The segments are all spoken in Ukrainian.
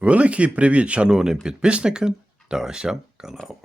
Великий привіт шановним підписникам та гостям каналу.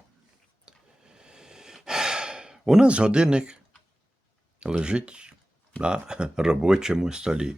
У нас годинник лежить на робочому столі.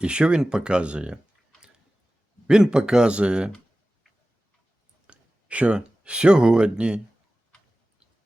І що він показує? Він показує, що сьогодні,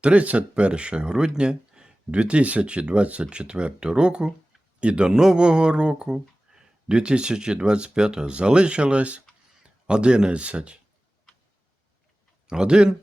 31 грудня 2024 року, і до Нового року 2025 залишилось 11 годин,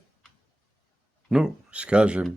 ну, скажімо,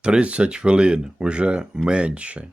30 хвилин уже менше.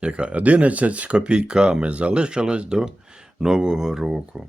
Яка 11 з копійками залишилось до Нового року.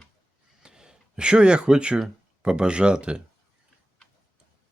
Що я хочу побажати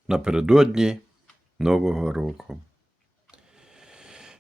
напередодні Нового року?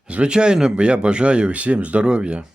Звичайно, я бажаю всім здоров'я,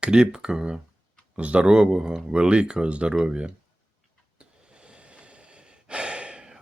кріпкого, здорового, великого здоров'я,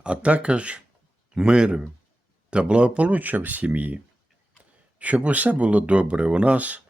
а також миру та благополуччя в сім'ї, щоб усе було добре у нас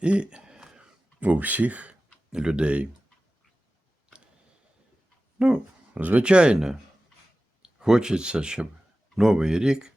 і у всіх людей. Ну, звичайно, хочеться, щоб Новий рік,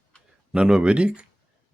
на Новий рік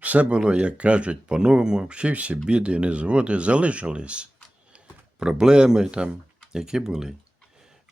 все було, як кажуть, по-новому, всі всі біди, незгоди залишились. Проблеми там, які були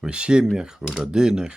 у сім'ях, у родинах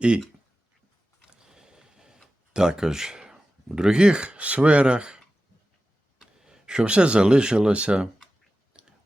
і також в других сферах, що все залишилося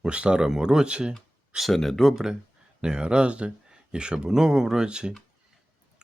у старому році, все недобре, негаразди, і щоб у новому році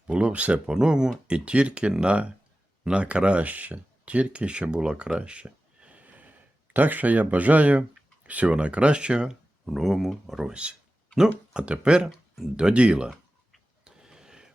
було все по-новому і тільки на, на краще, тільки щоб було краще. Так що я бажаю всього найкращого в новому році. Ну, а тепер до діла.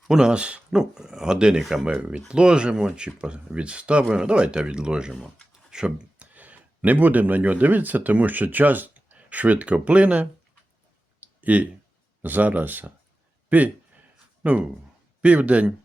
У нас, ну, годинника ми відложимо чи відставимо. Давайте відложимо, щоб не будемо на нього дивитися, тому що час швидко плине. І зараз пі, ну, південь,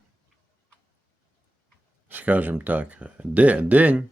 скажімо так, де, день,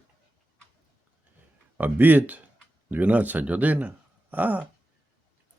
обід, 12 годин, а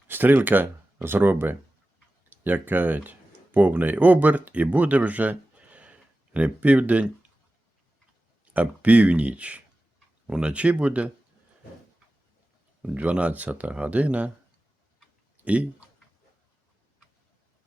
стрілка зробить, як кажуть, повний оберт, і буде вже не південь, а північ. Вночі буде 12 година і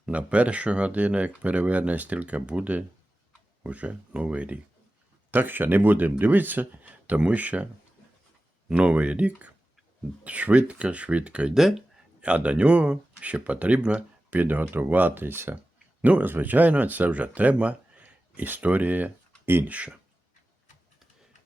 на першу годину, як переверне стрілка, буде вже Новий рік. Так що не будемо дивитися, тому що Новий рік швидко, швидко йде, а до нього ще потрібно підготуватися. Ну, звичайно, це вже тема історія інша.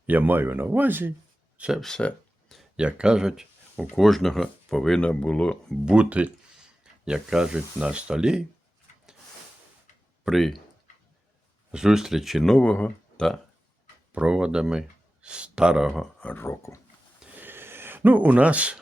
Я маю на увазі це все, як кажуть, у кожного повинно було бути, як кажуть, на столі при зустрічі нового та проводами старого року. Ну, у нас,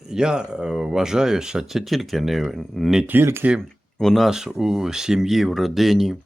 я е, вважаю, що це тільки не, не тільки у нас у сім'ї, в родині.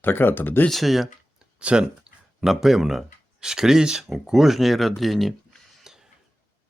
Така традиція, це, напевно, скрізь у кожній родині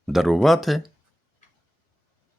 дарувати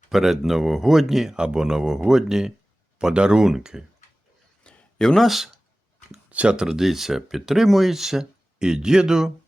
передновогодні або новогодні подарунки. І в нас ця традиція підтримується, і діду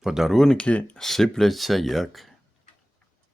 подарунки сипляться як,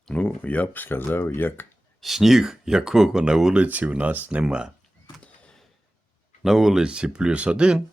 ну, я б сказав, як сніг, якого на вулиці в нас нема. На вулиці плюс один.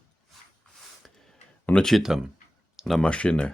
Вночі там на машинах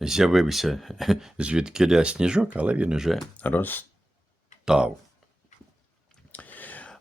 з'явився звідкиля сніжок, але він уже розтав.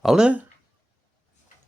Але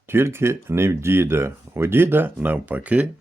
тільки не в діда. У діда, навпаки,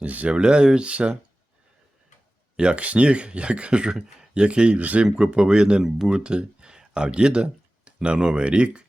з'являються як сніг, я кажу, який взимку повинен бути, а в діда на Новий рік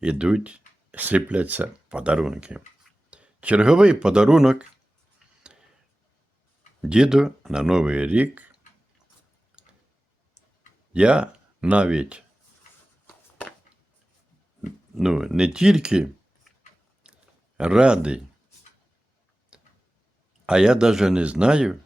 ідуть, сипляться подарунки. Черговий подарунок діду на Новий рік. Я навіть ну, не тільки радий, а я навіть не знаю,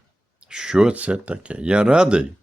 що це таке. Я радий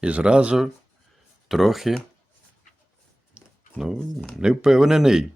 і зразу трохи ну, не впевнений.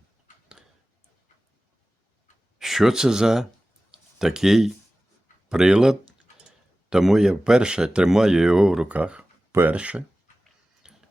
Що це за такий прилад? Тому я вперше тримаю його в руках. Вперше.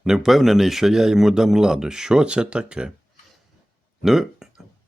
Не впевнений, що я йому дам ладу. Що це таке? Ну,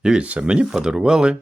дивіться, мені подарували.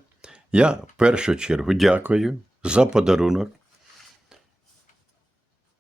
Я в першу чергу дякую за подарунок.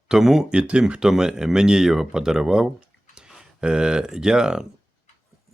Тому і тим, хто мені його подарував, е, я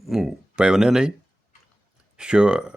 ну, впевнений, що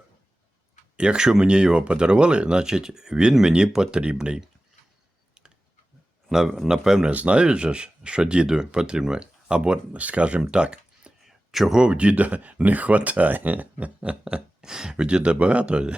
якщо мені його подарували, значить він мені потрібний. Напевне, знають же що діду потрібно. Або, скажімо так, чого в діда не вистачає. У діда багато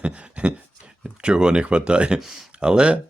чого не вистачає. Але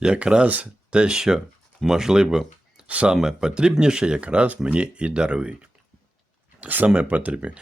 якраз те, що можливо саме потрібніше, якраз мені і дарують. Саме потрібне.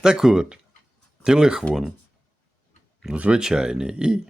Так от, телефон. Звичайний. І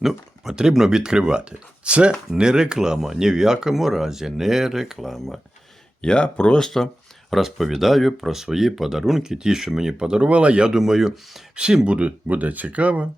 Ну, потрібно відкривати. Це не реклама, ні в якому разі не реклама. Я просто розповідаю про свої подарунки, ті, що мені подарувала. Я думаю, всім буде, буде цікаво.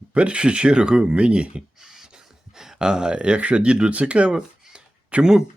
В першу чергу мені. А якщо діду цікаво, чому б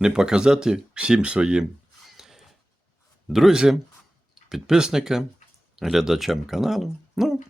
не показати всім своїм друзям, підписникам, глядачам каналу? Ну,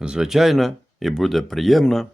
звичайно, і буде приємно,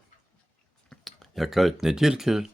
яка не тільки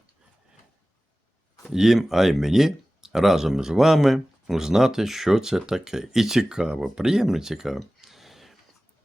їм, а й мені разом з вами узнати, що це таке. І цікаво, приємно цікаво.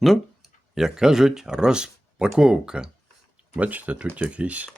Ну, як кажуть, розпаковка. Бачите, тут якийсь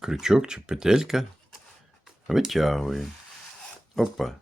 крючок чи петелька. Витягує. Опа.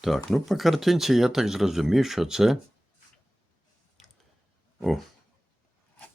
Так, ну по картинці я так зрозумів, що це. О.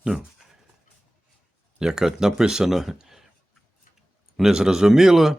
Ну. Яка написано незрозуміло,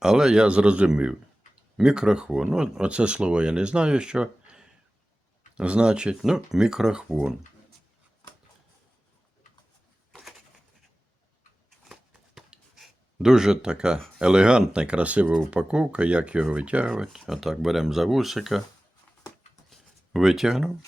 але я зрозумів. Мікрофон. Ну, оце слово я не знаю, що значить. Ну, мікрофон. Дуже така елегантна, красива упаковка, як його витягувати. Отак беремо за вусика. Витягнув.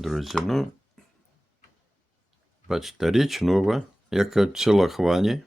Друзі, ну, бачите, річ нова, яка цілохвані.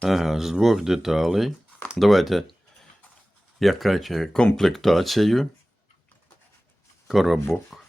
Ага, з двох деталей. Давайте яка комплектацію. Коробок.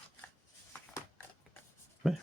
Е,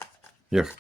Як,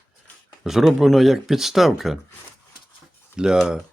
зроблено як підставка для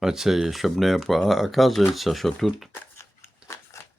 оцеї, щоб не оказується, що тут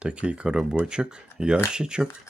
такий коробочок, ящичок,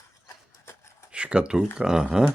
шкатулка, ага.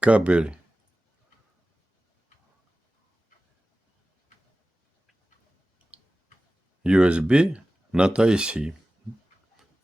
Кабель. USB на Type-C.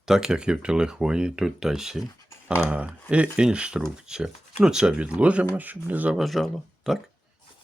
Так як і в телефоні, тут Type-C. Ага. І інструкція. Ну, це відложимо, щоб не заважало. Так?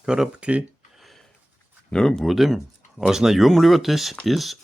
Коробки. Ну, будемо ознайомлюватись із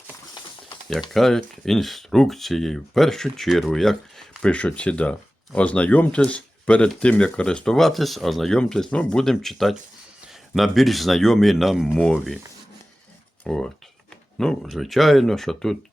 як інструкцією. В першу чергу, як пишуть сюди, ознайомтесь перед тим, як користуватись, ознайомтесь, ну, будемо читати на більш знайомій нам мові. От. Ну, звичайно, що тут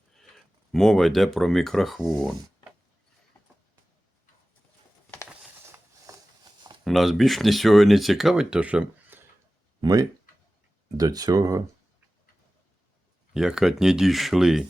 мова йде про мікрохвон. Нас більш нічого не цікавить, тому що ми до цього як не дійшли,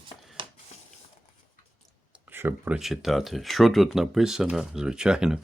щоб прочитати. Що тут написано, звичайно.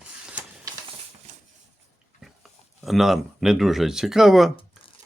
Нам не дуже цікаво.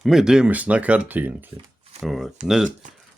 Ми дивимося на картинки. От. Не,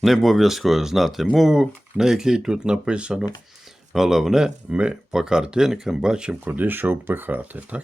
не обов'язково знати мову, на якій тут написано. Головне, ми по картинкам бачимо, куди що впихати. Так?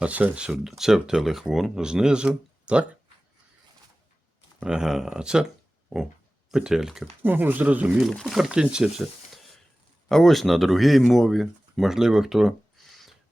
А це сюди. Це в телефон знизу. Так? Ага, а це о, петелька. Ну, зрозуміло, по картинці все. А ось на другій мові. Можливо, хто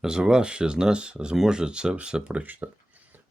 з вас чи з нас зможе це все прочитати.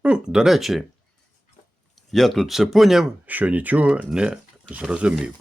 Ну, до речі, я тут це поняв, що нічого не зрозумів.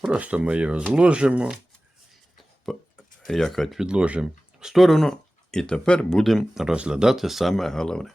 Просто ми його зложимо, по- як відложимо в сторону, і тепер будемо розглядати саме головне.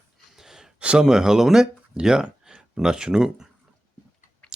Саме головне я почну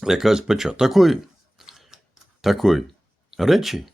якась почати. Такої, такої речі,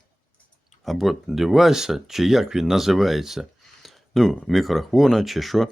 або девайса, чи як він називається, ну, мікрофона чи що,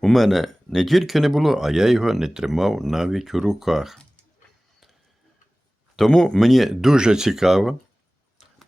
у мене не тільки не було, а я його не тримав навіть у руках. Тому мені дуже цікаво,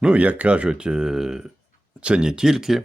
ну, як кажуть, е, це не тільки.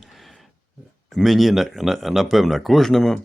Мені, на- на- напевно, кожному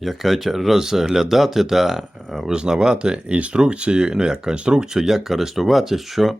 як розглядати та узнавати інструкцію, ну, як інструкцію, як користуватися, що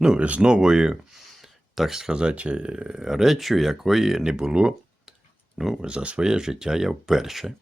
ну, з новою, так сказати, реччю, якої не було ну, за своє життя я вперше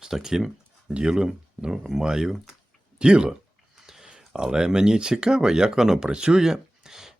з таким ділом ну, маю діло. Але мені цікаво, як воно працює,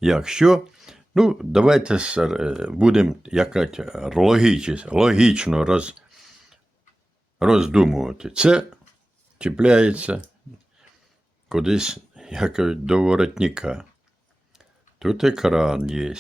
якщо. Ну, давайте е, будемо логічно роз, роздумувати. Це чіпляється кудись як до воротника. Тут екран є,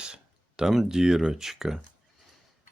там дірочка.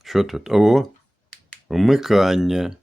Що тут? О, вмикання,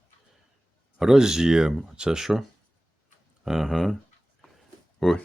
роз'єм. Це що? Ага. Ой.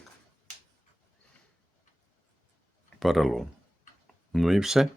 Поролон. Ну і все.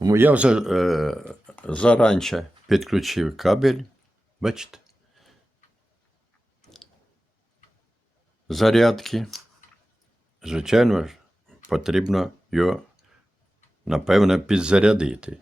Я вже е, заранче підключив кабель. Бачите? Зарядки. Звичайно ж, потрібно його, напевно, підзарядити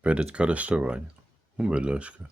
перед користуванням. Ну, будь ласка.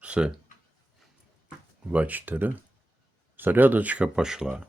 Все. Бачите, да? Зарядочка пішла.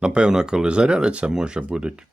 Напевно, коли зарядиться, може будуть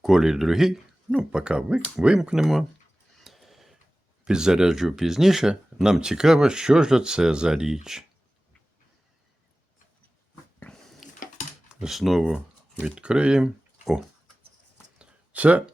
колір другий. Ну, поки вимкнемо. Підзаряджу пізніше. Нам цікаво, що ж це за річ. Знову відкриємо. О. Це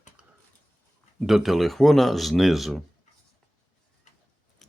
до телефона знизу.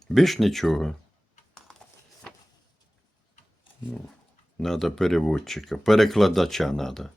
Більш нічого. Надо переводчика, перекладача надо.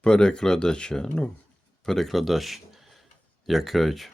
Перекладача. Ну, перекладач, як кажуть,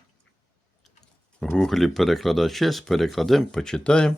в гуглі перекладач є, перекладемо, почитаємо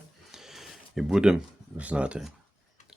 і будемо знати.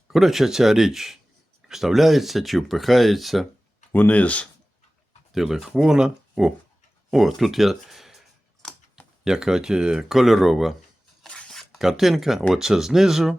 Коротше, ця річ вставляється чи впихається униз телефона. О, о, тут є яка кольорова картинка. Оце знизу.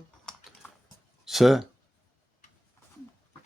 Це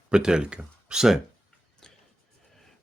петелька. Все.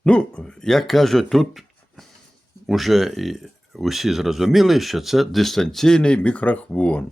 Ну, як кажуть, тут уже і усі зрозуміли, що це дистанційний мікрохвон.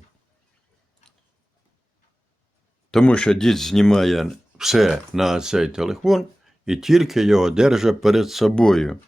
Тому що дід знімає все на цей телефон і тільки його держить перед собою.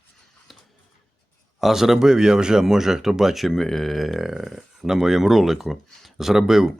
А зробив я вже, може, хто бачив е, на моєму ролику, зробив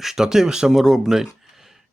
штатив саморобний,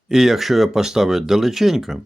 і якщо я поставив далеченько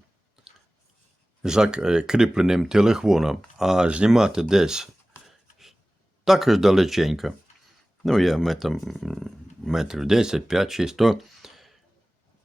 за е, телефоном, а знімати десь також далеченько, ну, я метр, метрів 10, 5, 6, то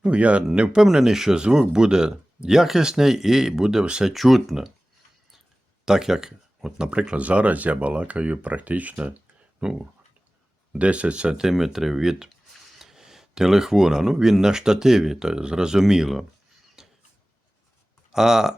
ну, я не впевнений, що звук буде якісний і буде все чутно. Так як, от, наприклад, зараз я балакаю практично ну, 10 сантиметрів від телефона. Ну, він на штативі, то зрозуміло. А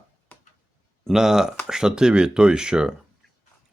на штативі той, що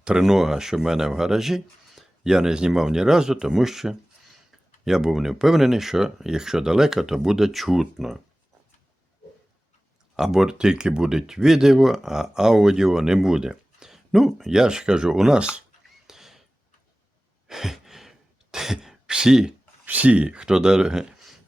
тринога, що в мене в гаражі, я не знімав ні разу, тому що я був не впевнений, що якщо далеко, то буде чутно. Або тільки буде відео, а аудіо не буде. Ну, я ж кажу, у нас всі, всі, хто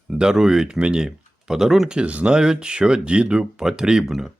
дарують мені подарунки, знають, що діду потрібно.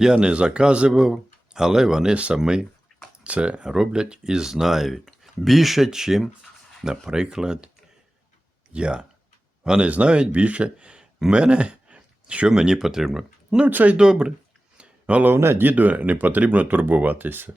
Я не заказував, але вони самі це роблять і знають. Більше, чим, наприклад, я. Вони знають більше мене, що мені потрібно. Ну, це й добре. Головне, діду не потрібно турбуватися.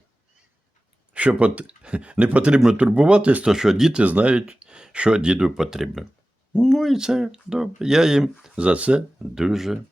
Що пот... не потрібно турбуватися, то що діти знають, що діду потрібно. Ну і це добре. Я їм за це дуже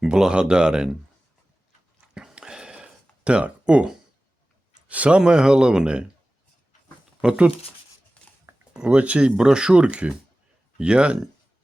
благодарен. Так, о, саме головне. Отут в цій брошурці я,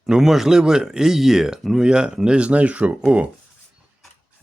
ну, можливо, і є, ну я не знайшов. О,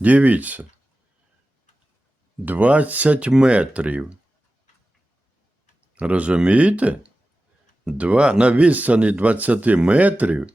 дивіться. 20 метрів. Розумієте? Два, на відстані 20 метрів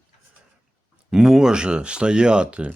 може стояти,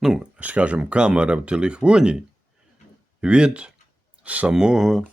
ну, скажімо, камера в телефоні від самого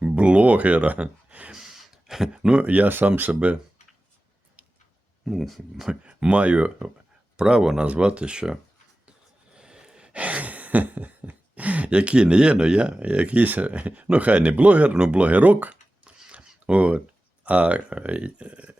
блогера. Ну, я сам себе ну, маю право назвати, що який не є, але я якийсь, ну, хай не блогер, ну блогерок. От. А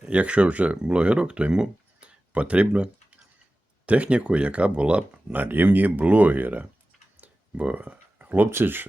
якщо вже блогерок, то йому потрібно техніку, яка була б на рівні блогера. Бо хлопці ж,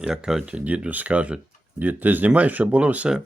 як кажуть, діду скажуть, дід, ти знімаєш, щоб було все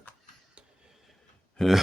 е,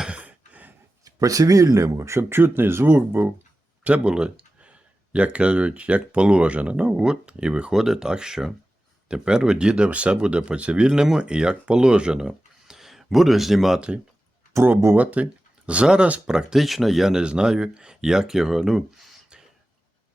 по-цивільному, щоб чутний звук був. Це було, як кажуть, як положено. Ну от, і виходить так, що тепер у діда все буде по-цивільному і як положено. Буду знімати, пробувати. Зараз практично я не знаю, як його. Ну,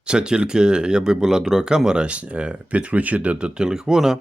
це тільки, якби була друга камера, е, підключити до телефона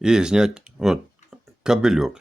і зняти от, кабельок.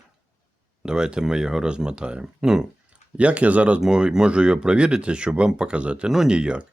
Давайте ми його розмотаємо. Ну, як я зараз можу, його провірити, щоб вам показати? Ну, ніяк.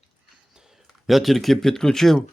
Я тільки підключив.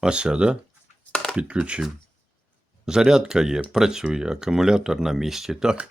Ось це, да? Підключив. Зарядка є, працює, акумулятор на місці, так?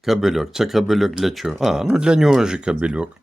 Кабельок. Це кабельок для чого? А, ну для нього ж кабельок.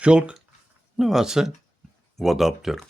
Щолк. Ну, а це в адаптер.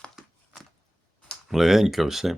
Легенько все.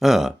А.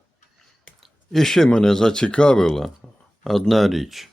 І ще мене зацікавила одна річ.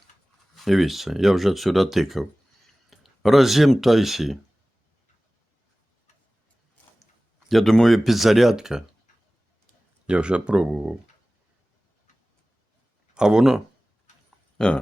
Дивіться, я вже сюди тикав. Розім Тайсі. Я думаю, підзарядка. Я вже пробував. А воно. А.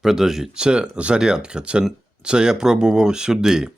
Подождіть, це зарядка. Це, це я пробував сюди.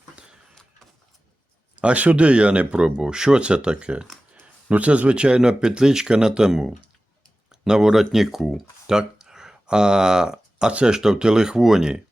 А сюди я не пробував. Що це таке? Ну, це, звичайно, петличка на тому, на воротнику. Так? А, а це то в телефоні.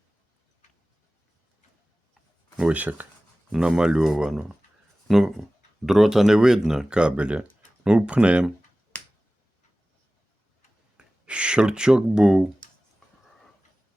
Ось як намальовано. Ну, дрота не видно кабеля. Ну, пхнем. Щелчок був.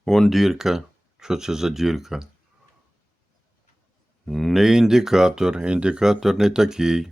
Вон дірка. Що це за дірка? Не індикатор. Індикатор не такий.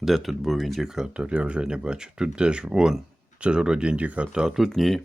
Де тут був індикатор? Я вже не бачу. Тут теж вон. Це ж вроді індикатор, а тут ні.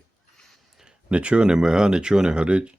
Нічого не мига, нічого не горить.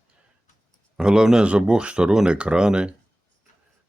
Головне, з обох сторон екрани.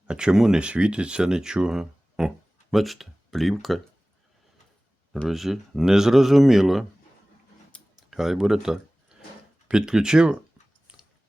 А чому не світиться нічого? О, бачите, плівка. Друзі, незрозуміло. Хай буде так. Підключив.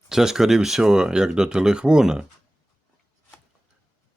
Це, скоріше всього, як до телефона.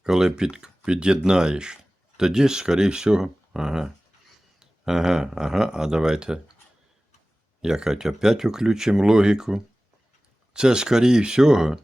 Коли під, під'єднаєш, тоді, скоріше всього, ага. Ага, ага, а давайте якось опять включимо логіку. Це, скоріше всього.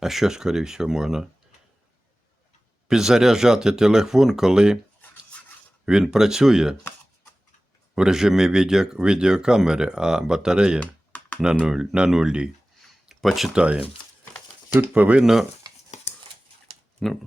А що, скоріше всього, можна? Підзаряджати телефон, коли він працює в режимі відео, відеокамери, а батарея на, нуль, на нулі. Почитаємо. Тут повинно. Ну,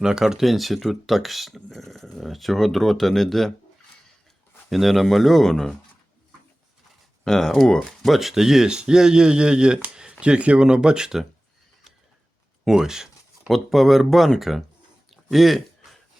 на картинці тут так е, цього дрота не йде і не намальовано. А, о, бачите, є, є, є, є, є. Тільки воно, бачите? Ось. От павербанка і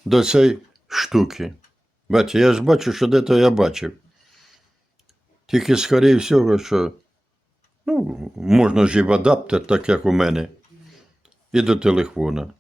до цієї штуки. Бачите, я ж бачу, що де-то я бачив. Тільки, скоріше всього, що ну, можна ж і в адаптер, так як у мене, і до телефона.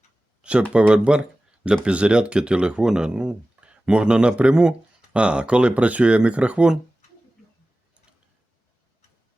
Це павербанк для підзарядки телефона. Ну, можна напряму. А, коли працює мікрофон,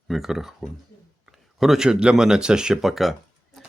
мікрофон. Коротше, для мене це ще поки,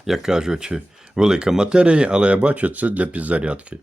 як кажуть, велика матерія, але я бачу, це для підзарядки.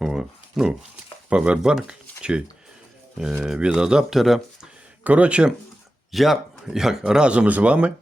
О, ну, павербанк чи е, від адаптера. Коротше, я як, разом з вами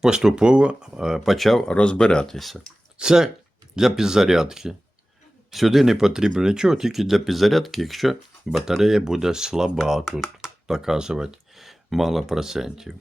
поступово е, почав розбиратися. Це для підзарядки. Сюди не потрібно нічого, тільки для підзарядки, якщо батарея буде слаба тут показувати мало процентів.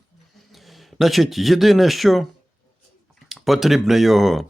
Значить, єдине, що потрібно його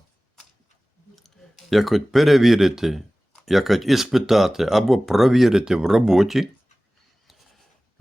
якось перевірити, якось іспитати або провірити в роботі.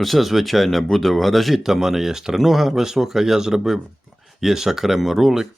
Це, звичайно, буде в гаражі, там в мене є стринога висока, я зробив, є окремий ролик.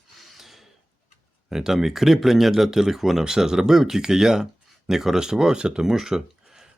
І там і кріплення для телефона, все зробив, тільки я не користувався, тому що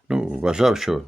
ну, вважав, що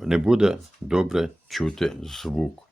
не буде добре чути звук.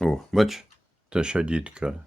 О, бач, те ще дітка.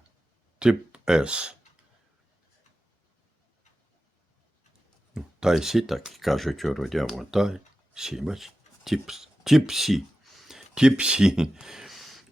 Тип С. Тай Сі, так і кажуть у роді, а вон Тай Сі, бач, тип, С- тип Сі. Тип Сі.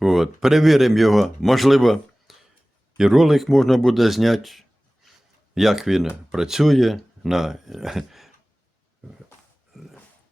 От, перевіримо його. Можливо, і ролик можна буде зняти, як він працює на,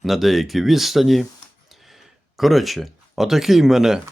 на деякій відстані. Коротше, отакий в мене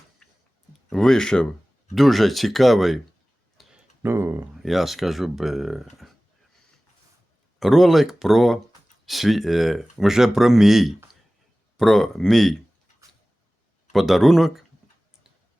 вийшов дуже цікавий, ну, я скажу би, ролик про свій, е, вже про мій, про мій подарунок,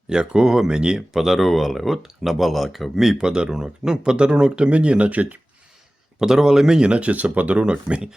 якого мені подарували. От набалакав, мій подарунок. Ну, подарунок то мені, значить, подарували мені, значить, це подарунок мій.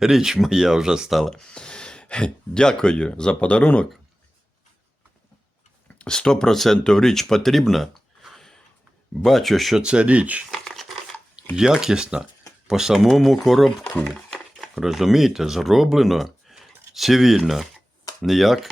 Річ моя вже стала. Дякую за подарунок. 100% річ потрібна. Бачу, що ця річ якісна по самому коробку. Розумієте, зроблено цивільно. Ніяк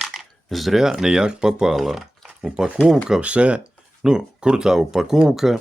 зря ніяк попало. Упаковка, все. Ну, крута упаковка.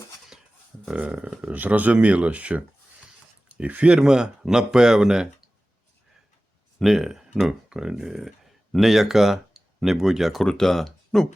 Е, зрозуміло, що і фірма, напевне, не, ну, не, не яка-небудь, а крута. Ну,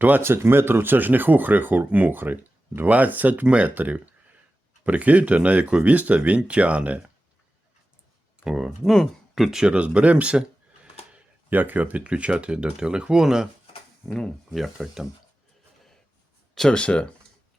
20 метрів це ж не хухри-мухри. 20 метрів. Прикиньте, на яку відстань він тяне. О, ну, тут ще розберемося, як його підключати до телефона. Ну, якось там. Це все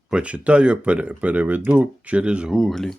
почитаю, переведу через гуглі.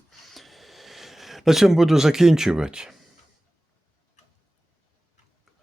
На цьому буду закінчувати.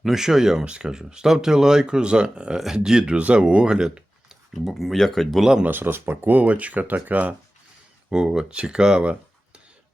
Ну, що я вам скажу? Ставте лайку за е, діду за огляд. Якось була в нас розпаковочка така. От, цікава.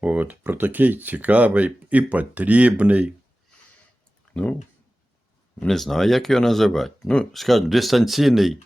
От, про такий цікавий і потрібний. Ну, не знаю, як його називати. Ну, скажімо, дистанційний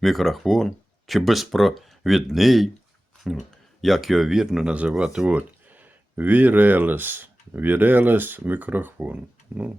мікрофон чи безпровідний. Ну, як його вірно називати? От. Вірелес. Вірелес мікрофон. Ну,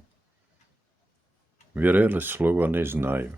Вірелес слова не знаю.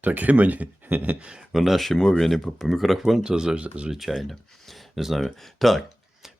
Таке мені у нашій мові не по мікрофон, то звичайно. Не знаю. Так,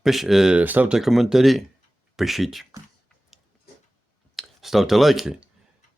пиш, е, ставте коментарі, пишіть. Ставте лайки.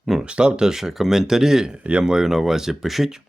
Ну, ставте ж коментарі, я маю на увазі, пишіть.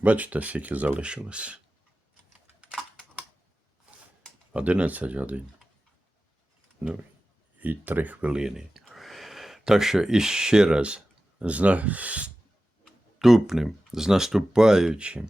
Бачите, скільки залишилось? 11 годин. Ну, і 3 хвилини. Так що іще раз з наступним, з наступаючим,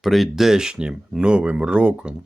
прийдешнім Новим роком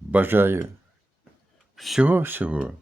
бажаю всього-всього.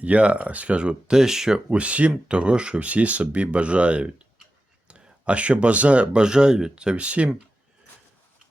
Я скажу те, що усім того, що всі собі бажають. А що бажають, це всім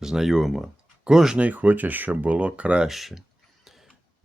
знайомо. Кожний хоче, щоб було краще.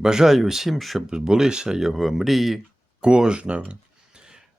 Бажаю всім, щоб збулися його мрії, кожного.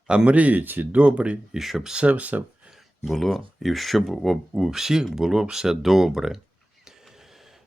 А мрії ці добрі, і щоб все все було, і щоб у всіх було все добре.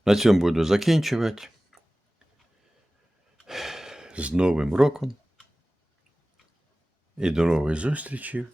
На цьому буду закінчувати. З Новим роком. І до нових зустрічей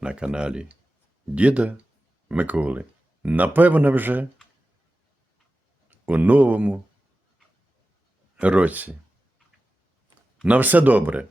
на каналі Діда Миколи. Напевно, вже у новому році. На все добре!